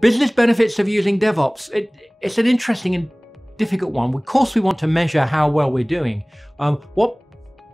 Business benefits of using DevOps. It, it's an interesting and difficult one. Of course, we want to measure how well we're doing. Um, what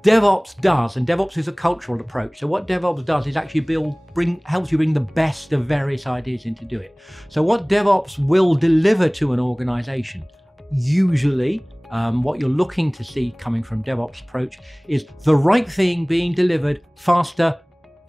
DevOps does, and DevOps is a cultural approach. So what DevOps does is actually build, bring, helps you bring the best of various ideas into do it. So what DevOps will deliver to an organization, usually um, what you're looking to see coming from DevOps approach is the right thing being delivered faster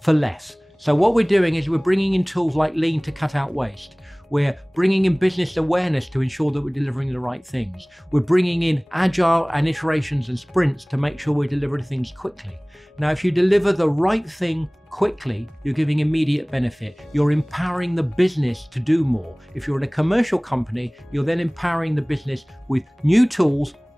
for less. So what we're doing is we're bringing in tools like Lean to cut out waste. We're bringing in business awareness to ensure that we're delivering the right things. We're bringing in agile and iterations and sprints to make sure we're delivering things quickly. Now, if you deliver the right thing quickly, you're giving immediate benefit. You're empowering the business to do more. If you're in a commercial company, you're then empowering the business with new tools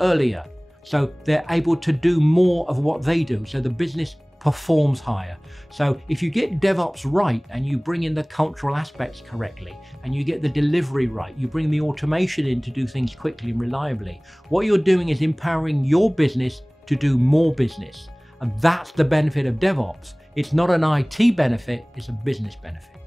earlier. So they're able to do more of what they do. So the business performs higher. So if you get DevOps right and you bring in the cultural aspects correctly and you get the delivery right, you bring the automation in to do things quickly and reliably, what you're doing is empowering your business to do more business. And that's the benefit of DevOps. It's not an IT benefit, it's a business benefit.